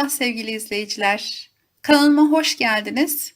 Merhaba sevgili izleyiciler. Kanalıma hoş geldiniz.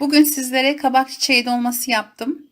Bugün sizlere kabak çiçeği dolması yaptım.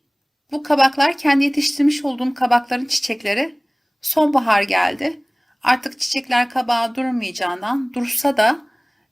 Bu kabaklar kendi yetiştirmiş olduğum kabakların çiçekleri. Sonbahar geldi. Artık çiçekler kabağa durmayacağından, dursa da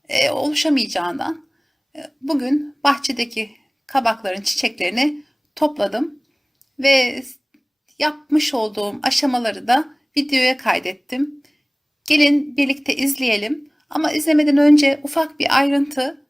e, oluşamayacağından e, bugün bahçedeki kabakların çiçeklerini topladım ve yapmış olduğum aşamaları da videoya kaydettim. Gelin birlikte izleyelim. Ama izlemeden önce ufak bir ayrıntı.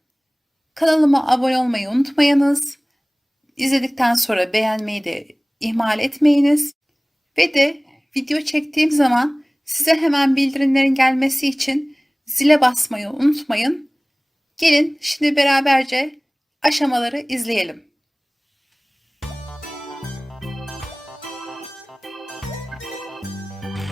Kanalıma abone olmayı unutmayınız. İzledikten sonra beğenmeyi de ihmal etmeyiniz. Ve de video çektiğim zaman size hemen bildirimlerin gelmesi için zile basmayı unutmayın. Gelin şimdi beraberce aşamaları izleyelim.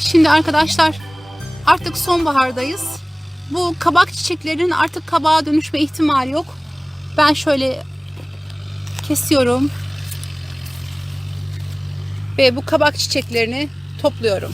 Şimdi arkadaşlar artık sonbahardayız. Bu kabak çiçeklerinin artık kabağa dönüşme ihtimali yok. Ben şöyle kesiyorum. Ve bu kabak çiçeklerini topluyorum.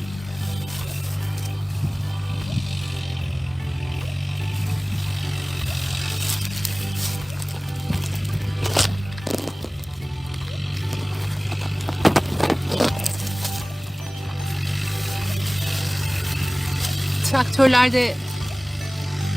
Traktörlerde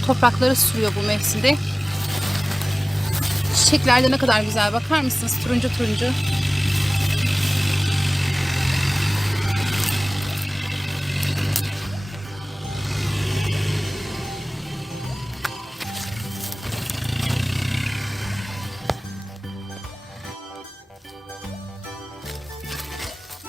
toprakları sürüyor bu mevsimde. Çiçekler de ne kadar güzel bakar mısınız? Turuncu turuncu.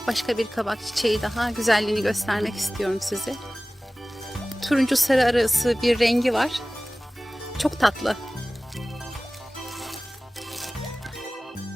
Başka bir kabak çiçeği daha güzelliğini göstermek istiyorum size. Turuncu sarı arası bir rengi var. Çok tatlı.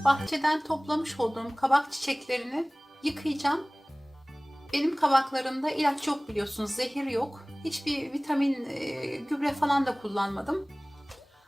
Bahçeden toplamış olduğum kabak çiçeklerini yıkayacağım. Benim kabaklarımda ilaç yok biliyorsunuz, zehir yok. Hiçbir vitamin, e, gübre falan da kullanmadım.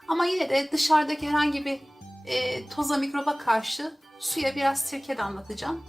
Ama yine de dışarıdaki herhangi bir e, toza mikroba karşı suya biraz sirke damlatacağım.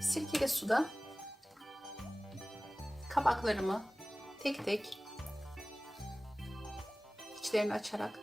Sirkeli suda kabaklarımı tek tek içlerini açarak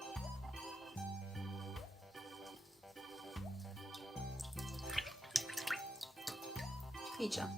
yıkayacağım.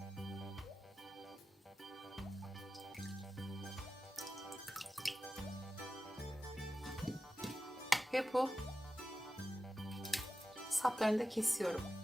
Ve bu saplarını da kesiyorum.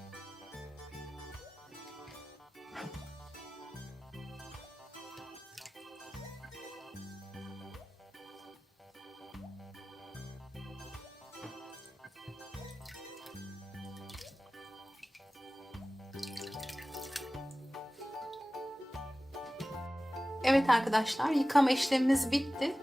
Evet arkadaşlar yıkama işlemimiz bitti.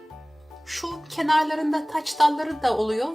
Şu kenarlarında taç dalları da oluyor.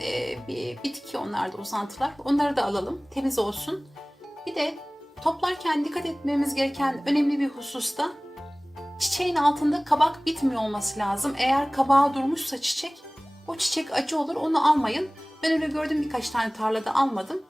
Ee, bir bitki onlarda uzantılar. Onları da alalım. Temiz olsun. Bir de toplarken dikkat etmemiz gereken önemli bir hususta çiçeğin altında kabak bitmiyor olması lazım. Eğer kabağa durmuşsa çiçek o çiçek acı olur onu almayın. Ben öyle gördüm birkaç tane tarlada almadım.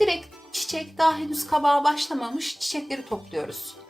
Direkt çiçek daha henüz kabağa başlamamış çiçekleri topluyoruz.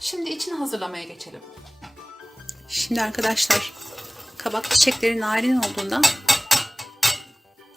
Şimdi içini hazırlamaya geçelim. Şimdi arkadaşlar kabak çiçekleri narin olduğundan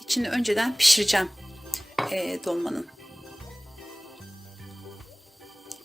içini önceden pişireceğim e, dolmanın.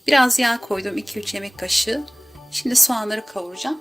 Biraz yağ koydum 2-3 yemek kaşığı. Şimdi soğanları kavuracağım.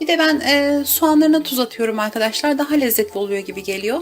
Bir de ben e, soğanlarına tuz atıyorum arkadaşlar. Daha lezzetli oluyor gibi geliyor.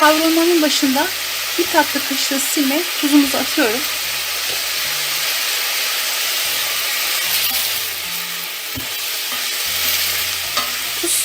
Kavrulmanın başında bir tatlı kaşığı silme tuzumuzu atıyorum.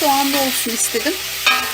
Soğanlı olsun istedim.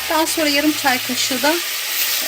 Daha sonra yarım çay kaşığı da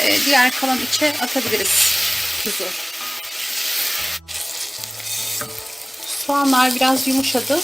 e, diğer kalan içe atabiliriz tuzu. Soğanlar biraz yumuşadı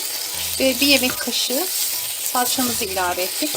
ve bir yemek kaşığı salçamızı ilave ettik.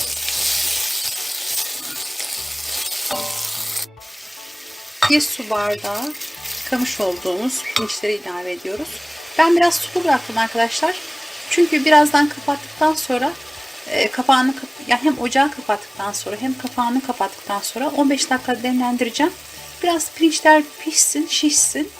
Bir su bardağı yıkamış olduğumuz pirinçleri ilave ediyoruz. Ben biraz sulu bıraktım arkadaşlar. Çünkü birazdan kapattıktan sonra e, kapağını yani hem ocağı kapattıktan sonra hem kapağını kapattıktan sonra 15 dakika demlendireceğim. Biraz pirinçler pişsin, şişsin.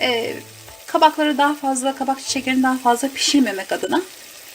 E, kabakları daha fazla, kabak çiçeklerini daha fazla pişirmemek adına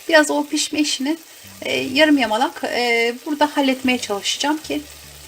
biraz o pişme işini e, yarım yamalak e, burada halletmeye çalışacağım ki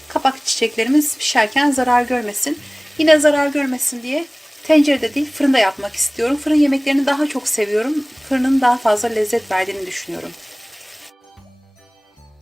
kabak çiçeklerimiz pişerken zarar görmesin. Yine zarar görmesin diye tencerede değil fırında yapmak istiyorum. Fırın yemeklerini daha çok seviyorum. Fırının daha fazla lezzet verdiğini düşünüyorum.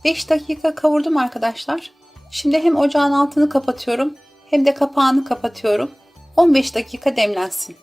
5 dakika kavurdum arkadaşlar. Şimdi hem ocağın altını kapatıyorum hem de kapağını kapatıyorum. 15 dakika demlensin.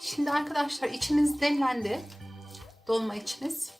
Şimdi arkadaşlar içimiz demlendi. Dolma içimiz.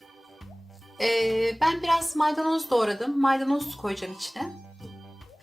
Ee, ben biraz maydanoz doğradım. Maydanoz koyacağım içine.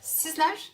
Sizler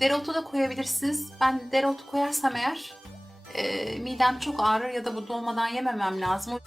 dereotu da koyabilirsiniz. Ben dereotu koyarsam eğer e, midem çok ağrır ya da bu dolmadan yememem lazım.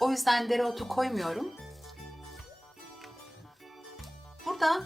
O yüzden dereotu koymuyorum. Burada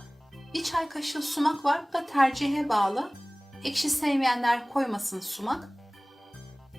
bir çay kaşığı sumak var. Bu da tercihe bağlı. Ekşi sevmeyenler koymasın sumak.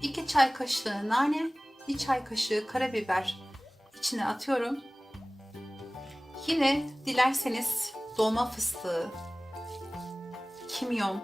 2 çay kaşığı nane, 1 çay kaşığı karabiber içine atıyorum. Yine dilerseniz dolma fıstığı, kimyon.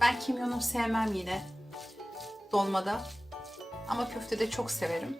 Ben kimyonu sevmem yine dolmada. Ama köftede çok severim.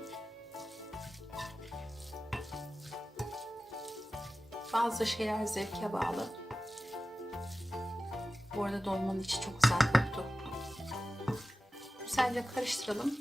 Bazı şeyler zevke bağlı. Bu arada dolmanın içi çok güzel koktu. Güzelce karıştıralım.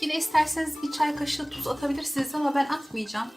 Yine isterseniz bir çay kaşığı tuz atabilirsiniz ama ben atmayacağım.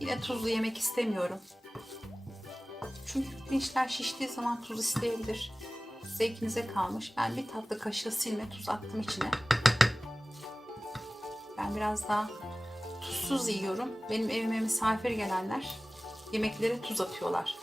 Yine tuzlu yemek istemiyorum. Çünkü pirinçler şiştiği zaman tuz isteyebilir. Zevkinize kalmış. Ben bir tatlı kaşığı silme tuz attım içine. Ben biraz daha tuzsuz yiyorum. Benim evime misafir gelenler yemeklere tuz atıyorlar.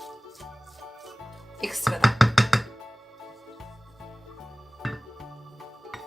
Ekstradan.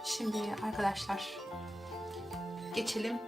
Şimdi arkadaşlar geçelim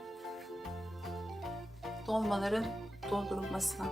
dolmaların doldurulmasına.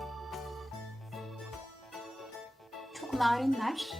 Çok narinler.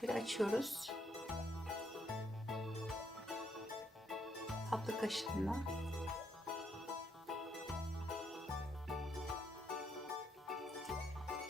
Şöyle açıyoruz. Tatlı kaşığıyla.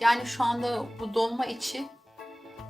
Yani şu anda bu dolma içi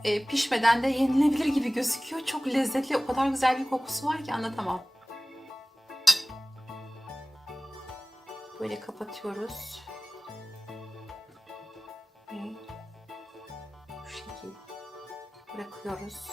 e, pişmeden de yenilebilir gibi gözüküyor. Çok lezzetli, o kadar güzel bir kokusu var ki anlatamam. Böyle kapatıyoruz. Bırakıyoruz.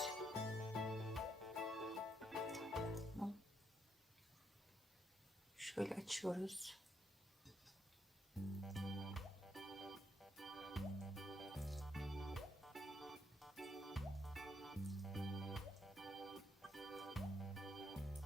Şöyle açıyoruz.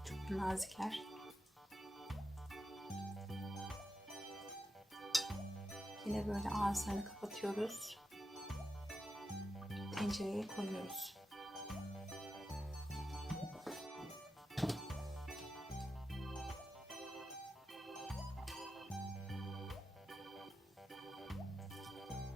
Çok nazikler. Yine böyle ağızlarını kapatıyoruz. Tencereye koyuyoruz.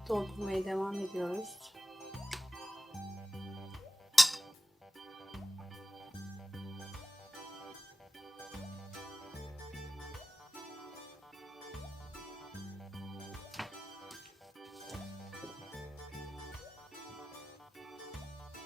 Doldurmaya devam ediyoruz.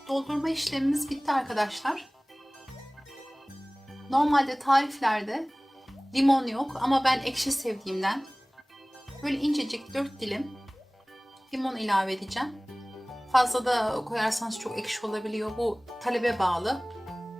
Doldurma işlemimiz bitti arkadaşlar. Normalde tariflerde limon yok ama ben ekşi sevdiğimden böyle incecik 4 dilim limon ilave edeceğim. Fazla da koyarsanız çok ekşi olabiliyor. Bu talebe bağlı.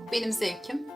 Bu benim zevkim.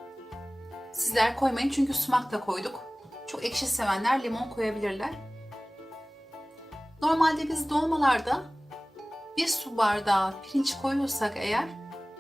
Sizler koymayın çünkü sumak da koyduk. Çok ekşi sevenler limon koyabilirler. Normalde biz dolmalarda bir su bardağı pirinç koyuyorsak eğer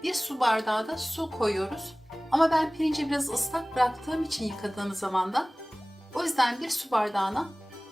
bir su bardağı da su koyuyoruz. Ama ben pirinci biraz ıslak bıraktığım için yıkadığım zaman da o yüzden bir su bardağına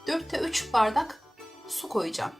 4'te 3 bardak su koyacağım.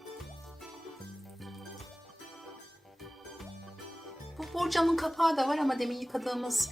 Bu borcamın kapağı da var ama demin yıkadığımız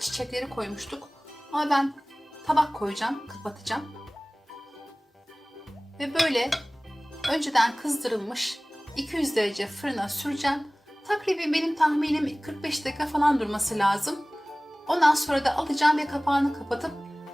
çiçekleri koymuştuk. Ama ben tabak koyacağım, kapatacağım. Ve böyle önceden kızdırılmış 200 derece fırına süreceğim. Takribi benim tahminim 45 dakika falan durması lazım. Ondan sonra da alacağım ve kapağını kapatıp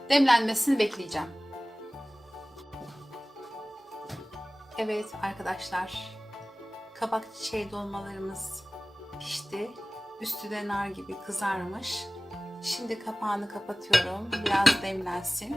demlenmesini bekleyeceğim. Evet arkadaşlar, kabak çiçeği dolmalarımız pişti. Üstü de nar gibi kızarmış. Şimdi kapağını kapatıyorum. Biraz demlensin.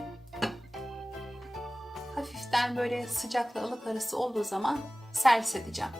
Hafiften böyle sıcakla ılık arası olduğu zaman servis edeceğim.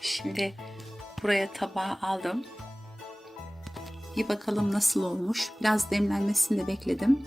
Şimdi buraya tabağı aldım. Bir bakalım nasıl olmuş. Biraz demlenmesini de bekledim.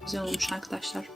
Güzel olmuş arkadaşlar.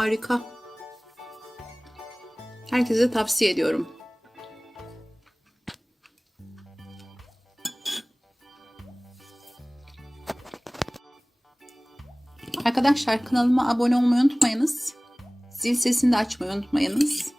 Harika. Herkese tavsiye ediyorum. Arkadaşlar kanalıma abone olmayı unutmayınız. Zil sesini de açmayı unutmayınız.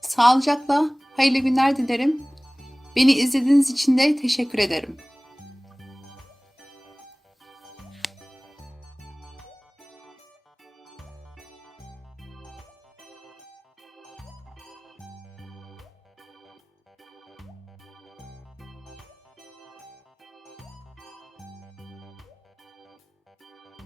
Sağlıcakla hayırlı günler dilerim. Beni izlediğiniz için de teşekkür ederim.